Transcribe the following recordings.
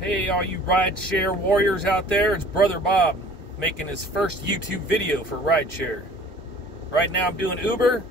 Hey, all you rideshare warriors out there, it's Brother Bob making his first YouTube video for rideshare. Right now I'm doing Uber.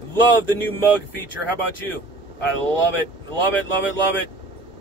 Love the new mug feature. How about you? I love it. Love it, love it, love it.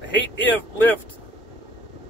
I hate if Lyft.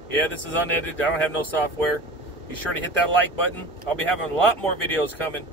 Yeah, this is unedited. I don't have no software. Be sure to hit that like button. I'll be having a lot more videos coming.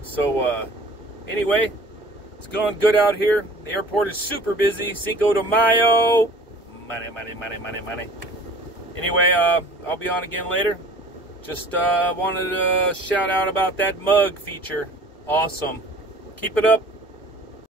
So, uh, anyway, it's going good out here. The airport is super busy. Cinco de Mayo. Money, money, money, money, money. Anyway, uh, I'll be on again later. Just uh, wanted to shout out about that mug feature. Awesome. Keep it up.